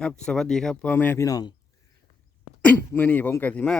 ครับสวัสดีครับพ่อแม่พี่น้อง มือนี้ผมกับสิมา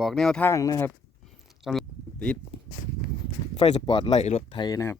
บอกแนวทางนะครับสำหรับติด ไฟสปอร์ตไล่รถไทยนะครับ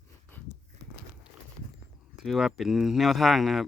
คือว่าเป็นแนวทางนะครับ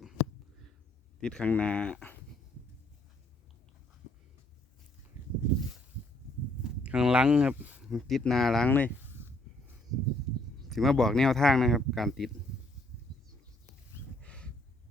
ติดข้างหน้าข้างหลังครับ ติดหน้าหลังเลยสิมาบอกแนวทางนะครับ การติด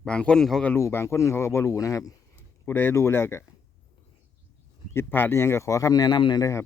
บางคนเขาก็รู้บางคนเขาก็บ่รู้นะครับ ผู้ใดรู้แล้วก็ผิดพลาดอหยังก็ขอคำแนะนำหน่อยได้ครับ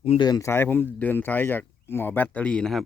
ผมเดินสายผมเดินสายจากหมอแบตเตอรี่นะครับ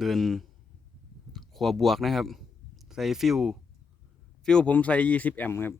เดินขวบวกนะครับ ใส่ฟิวฟิวผมใส่ยี่สิบแอมป์ครับ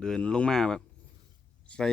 เดินลงมาแบบ ใส่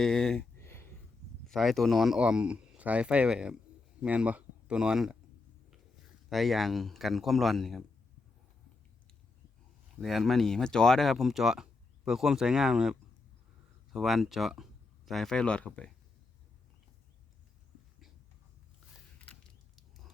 สายตัวนอนอ้อม สายไฟไว้ครับแมนบ่ตัวนอนสายยางกันความร้อนนี่ครับเรียนมานี่มาเจาะได้ครับ ผมเจาะเพื่อความสวยงามนะครับสว่านเจาะสายไฟหลอดเข้าไป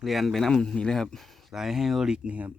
เรียนไปน้ำนี่เลยครับ สายไฮโดรลิกนี่ครับ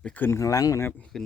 ไปขึ้นข้างหลังมันครับขึ้น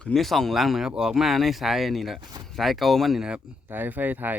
ขึ้นในสองลังนะครับ ออกมาในสายนี่แหละสายเก่ามันนี่นะครับสายไฟไทย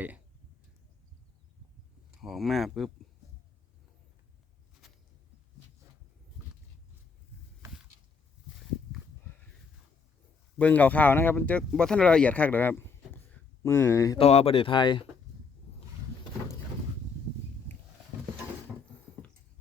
ออกมาปุ๊บเบิ่งข่าวนะครับ มันจะบ่ท่านละเอียดคักหรอกครับ มือต่อประเดี๋ยวไทย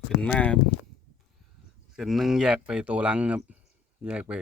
ขึ้นมาเส้นหนึ่งแยกไปตัวลังครับ แยกไป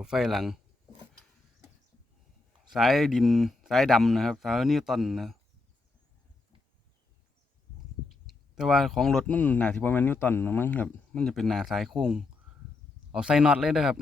ตัวไฟหลัง สายดินสายดำนะครับสายนิวตันนะแต่ว่าของรถมันหนาที่ประมาณนิวตันนะมั้งครับ มันจะเป็นหนาสายโค้ง เอาใส่น็อตเลยนะครับ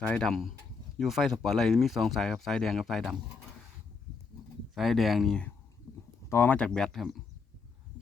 สายดำอยู่ไฟสปอร์ตอะไรมีสองสายครับสายแดงกับสายดำสายแดงนี่ต่อมาจากแบตครับ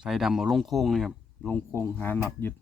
สายดำเอาลงโค้งเลยครับลงโค้งหาน็อตยึด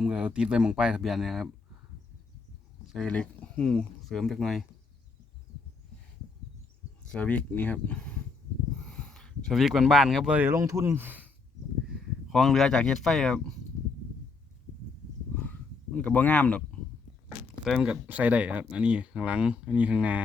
ผมก็เอาติดไปหมองป้ายทะเบียนเนยครับใส่เหล็กหูเสริมจักหน่อยสวิกนี่ครับสวิกบ้านๆครับเลยลงทุนของเรือจากเฮ็ดไฟครับมันก็บ่งามดอกแต่มันก็ใส่ได้ครับ อันนี้ข้างหลัง อันนี้ข้างหน้า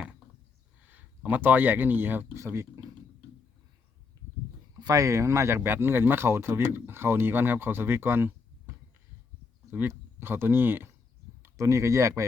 เอามาต่อแยกกันนี่ครับ สวิกไฟมันมาจากแบตมันก็จะมาเข้าสวิกเข้านี่ก่อนครับ เข้าสวิกก่อน วิตเขาตัวนี้ ตัวนี้ก็แยกไป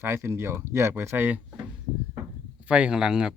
ซ้ายเส้นเดียว แยกไปใส่ไฟข้างหลังครับ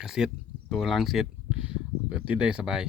กระเซ็ตตัวหลังเซ็ตเปิดติดได้สบาย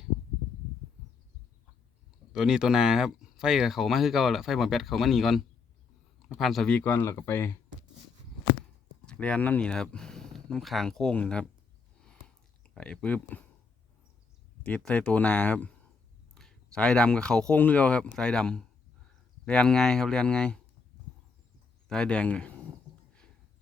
ตัวนี้ตัวนาครับ ไฟเขามาคือเก่าละไฟบอมแบตเขามานี่ก่อนมาพันสวีก่อนแล้วก็ไปเรียนน้ำนี่นะครับ น้ำคางโค้งนะครับไปปุ๊บติดใส่ตัวนาครับ สายดำกับเขาโค้งเรือครับสายดำเรียนง่ายครับเรียนง่ายสายแดง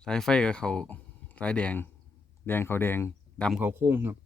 สายไฟกับเขาสายแดง แดงเขาแดงดำเขาโค้งครับ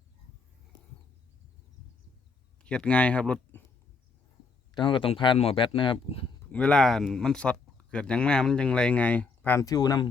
เฮ็ดง่ายครับรถแต่เราก็ต้องผ่านหมอแบตนะครับ เวลามันสอดเกิดยังมามันยังไรไงผ่านฟิวน้ำ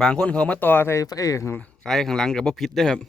บางคนเขามาต่อใส่ไฟข้างสายข้างหลังกับบ่ผิดด้วยครับ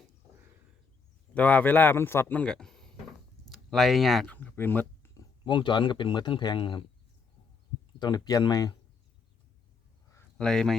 แต่ว่าเวลามันสดมันก็ไล่ยากเป็นหมดวงจรก็เป็นหมดทั้งแพงครับ ต้องได้เปลี่ยนไหมไล่ไหม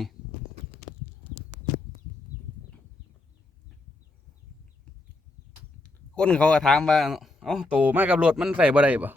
คนเขาก็ถามว่าเอ้าโตมากับรถมันใส่บ่ได้ป่ะ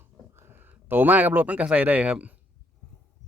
โตมากับรถมันก็ใส่ได้ครับ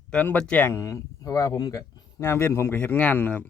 แต่มันบ่แจ้งเพราะว่าผมก็งานเว้นผมก็เฮ็ดงานครับ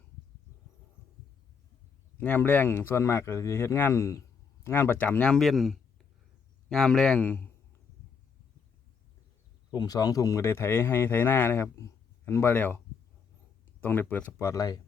งานแรงส่วนมากก็เฮ็ดงาน งานประจำยามเวียนยามแรงทุ่มสองทุ่มก็ได้ไถให้ไถหน้านะครับอันบ่แล้วต้องได้เปิดสปอตไลท์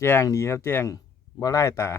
แจ้งดีครับ แจ้งบ่ไล่ตา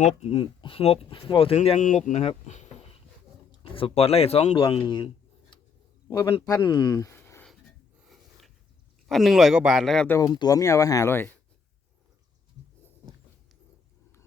งบงบเว่าถึงเรื่องงบนะครับ สปอตไลท์สองดวงนี่โอ้ยมันพันพันหนึ่งร้อยกว่าบาทแล้วครับ แต่ผมตัวเมียว่าห้าร้อย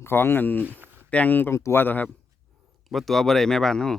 ของเงินแต่งตรงตัวตัวครับบ่ตัวบ่ได้แม่บ้านเฮา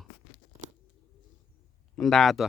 มันดาตัว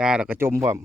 ดาแล้วก็จมพร้อม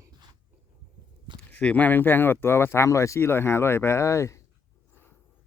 ซื้อมาแพงๆก็ตัวว่าสามร้อยสี่ร้อยห้าร้อยไปเอ้ย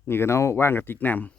นี่ก็เอาว่างกับติ๊กน้ำ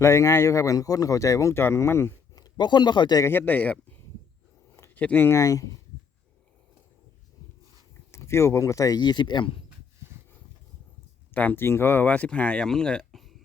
ไรง่ายอยู่ครับกันคนเข้าใจวงจรของมันบ่คนบ่เข้าใจก็เฮ็ดได้ครับเฮ็ดง่ายๆ ฟิวผมก็ใส่ยี่สิบแอมตามจริงเขาว่าสิบห้าแอมมันก็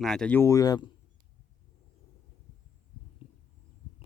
น่าจะยูอยู่ครับ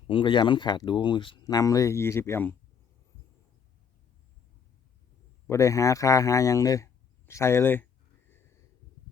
ผมก็ยามันขาดดูนำเลยยี่สิบแอมป์บ่ได้หาค่าหายังเลยใส่เลย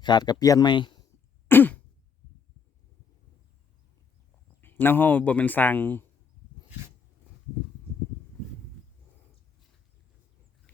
ขาดกับเปลี่ยนไหมน้ำห้องบ่เป็นสร้าง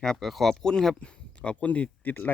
ครับก็ขอบคุณครับ ขอบคุณที่ติดไล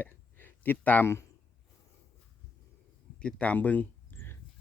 ติดตาม ติดตามบิง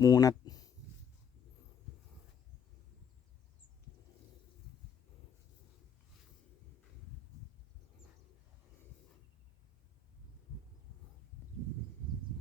มูนัด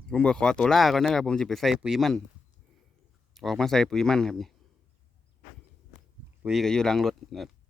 ผมบอกขอตัวล่าก่อนนะครับ ผมจะไปใส่ปุ๋ยมัน ออกมาใส่ปุ๋ยมันครับนี่ปุ๋ยก็อยู่หลังรถนะครับ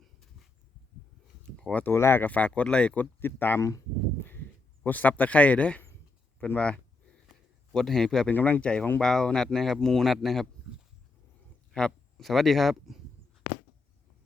อตัวล่าก็ฝากกดไลค์กดติดตาม กดซับตะไคร้เด้อเพิ่นว่ากดให้เพื่อเป็นกำลังใจของเบานัดนะครับมูนัดนะครับ ครับ สวัสดีครับ